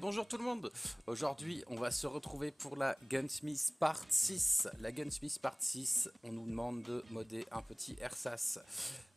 Bonjour tout le monde Aujourd'hui on va se retrouver pour la Gunsmith Part 6. La Gunsmith Part 6, on nous demande de modder un petit ersatz.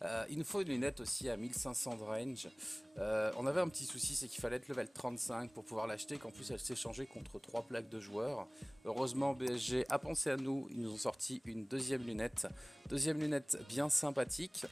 Euh, il nous faut une lunette aussi à 1500 de range. Euh, on avait un petit souci, c'est qu'il fallait être level 35 pour pouvoir l'acheter, qu'en plus elle s'est changée contre 3 plaques de joueurs. Heureusement BSG a pensé à nous, ils nous ont sorti une deuxième lunette. Deuxième lunette bien sympathique,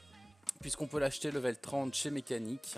puisqu'on peut l'acheter level 30 chez Mécanique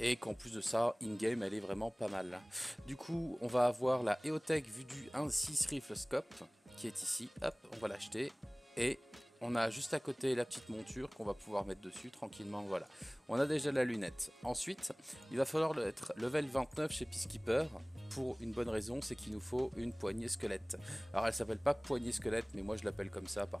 et qu'en plus de ça, in-game, elle est vraiment pas mal. Du coup, on va avoir la EOTech vue du 1.6 Rifle Scope, qui est ici, hop, on va l'acheter, et on a juste à côté la petite monture qu'on va pouvoir mettre dessus tranquillement, voilà. On a déjà la lunette. Ensuite, il va falloir être level 29 chez Peacekeeper, pour une bonne raison, c'est qu'il nous faut une poignée squelette. Alors elle s'appelle pas poignée squelette, mais moi je l'appelle comme ça par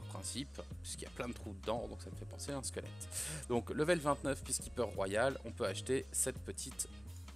principe, puisqu'il y a plein de trous dedans, donc ça me fait penser à un squelette. Donc level 29 Peacekeeper Royal, on peut acheter cette petite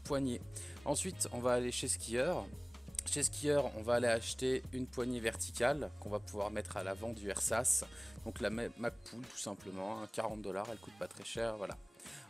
poignée. Ensuite, on va aller chez Skieur. Chez Skieur, on va aller acheter une poignée verticale qu'on va pouvoir mettre à l'avant du RSAS. Donc la MacPool tout simplement, 40 dollars, elle coûte pas très cher, voilà.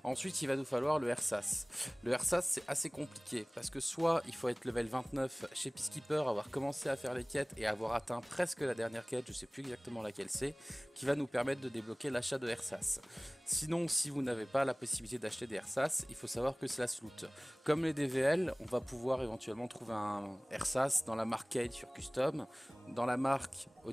Ensuite, il va nous falloir le RSAS. Le RSAS, c'est assez compliqué parce que soit il faut être level 29 chez Peacekeeper, avoir commencé à faire les quêtes et avoir atteint presque la dernière quête, je sais plus exactement laquelle c'est, qui va nous permettre de débloquer l'achat de RSAS. Sinon, si vous n'avez pas la possibilité d'acheter des RSAS, il faut savoir que cela se loot. Comme les DVL, on va pouvoir éventuellement trouver un RSAS dans la marque sur Custom, dans la marque au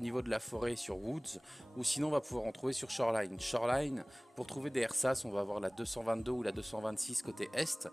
niveau de la forêt sur Woods, ou sinon on va pouvoir en trouver sur Shoreline. Shoreline, pour trouver des RSAS, on va avoir la 222 ou la 226 côté est.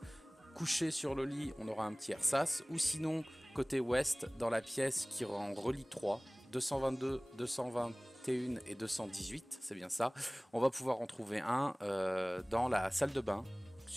Couché sur le lit, on aura un petit ersatz. Ou sinon, côté ouest, dans la pièce qui en relie 3, 222, 221 et 218, c'est bien ça. On va pouvoir en trouver un euh, dans la salle de bain,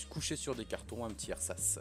couché sur des cartons, un petit ersatz.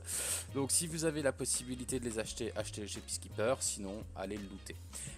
Donc si vous avez la possibilité de les acheter, achetez chez Peacekeeper, sinon allez le looter.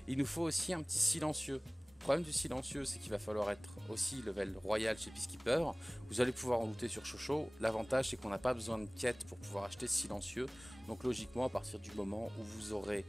Il nous faut aussi un petit silencieux le problème du silencieux, c'est qu'il va falloir être aussi level royal chez Peacekeeper. Vous allez pouvoir en looter sur Chocho. L'avantage, c'est qu'on n'a pas besoin de quête pour pouvoir acheter silencieux. Donc logiquement, à partir du moment où vous aurez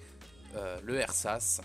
euh, le RSAS,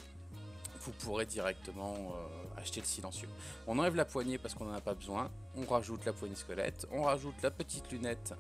vous pourrez directement euh, acheter le silencieux. On enlève la poignée parce qu'on n'en a pas besoin. On rajoute la poignée squelette. On rajoute la petite lunette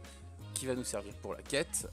qui va nous servir pour la quête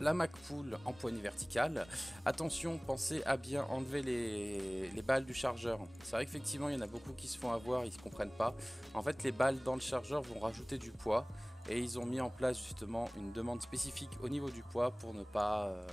la MacPool en poignée verticale. Attention, pensez à bien enlever les, balles du chargeur. C'est vrai qu'effectivement, il y en a beaucoup qui se font avoir, ils ne comprennent pas. En fait, les balles dans le chargeur vont rajouter du poids. Et ils ont mis en place justement une demande spécifique au niveau du poids pour ne pas... Euh,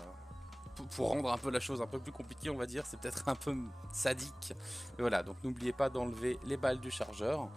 pour rendre un peu la chose un peu plus compliquée, on va dire, c'est peut-être un peu sadique. Mais voilà, donc n'oubliez pas d'enlever les balles du chargeur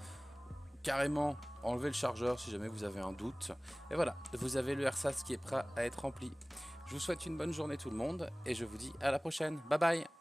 carrément enlever le chargeur si jamais vous avez un doute. Et voilà, vous avez le RSAS qui est prêt à être rempli. Je vous souhaite une bonne journée tout le monde et je vous dis à la prochaine. Bye bye